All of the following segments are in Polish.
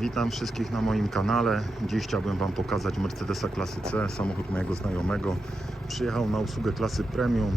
Witam wszystkich na moim kanale. Dziś chciałbym Wam pokazać Mercedesa klasy C, samochód mojego znajomego. Przyjechał na usługę klasy premium.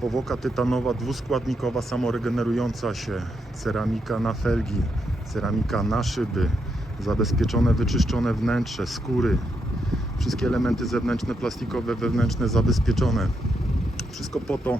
Powłoka tytanowa, dwuskładnikowa, samoregenerująca się, ceramika na felgi, ceramika na szyby, zabezpieczone, wyczyszczone wnętrze, skóry, wszystkie elementy zewnętrzne, plastikowe, wewnętrzne zabezpieczone. Wszystko po to,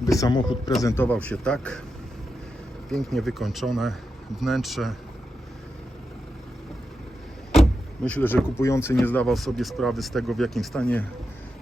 by samochód prezentował się tak, pięknie wykończone wnętrze. Myślę, że kupujący nie zdawał sobie sprawy z tego, w jakim stanie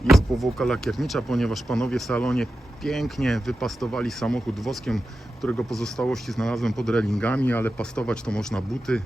jest powłoka lakiernicza, ponieważ panowie w salonie pięknie wypastowali samochód woskiem, którego pozostałości znalazłem pod relingami, ale pastować to można buty,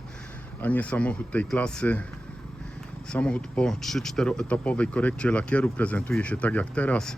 a nie samochód tej klasy. Samochód po 3-4 etapowej korekcie lakieru prezentuje się tak jak teraz.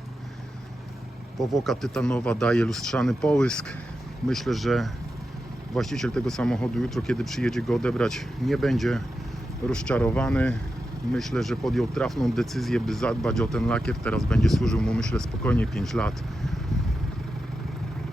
Powłoka tytanowa daje lustrzany połysk. Myślę, że właściciel tego samochodu jutro, kiedy przyjedzie go odebrać, nie będzie rozczarowany. Myślę, że podjął trafną decyzję, by zadbać o ten lakier. Teraz będzie służył mu, myślę, spokojnie 5 lat.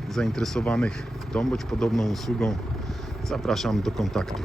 Zainteresowanych tą bądź podobną usługą zapraszam do kontaktu.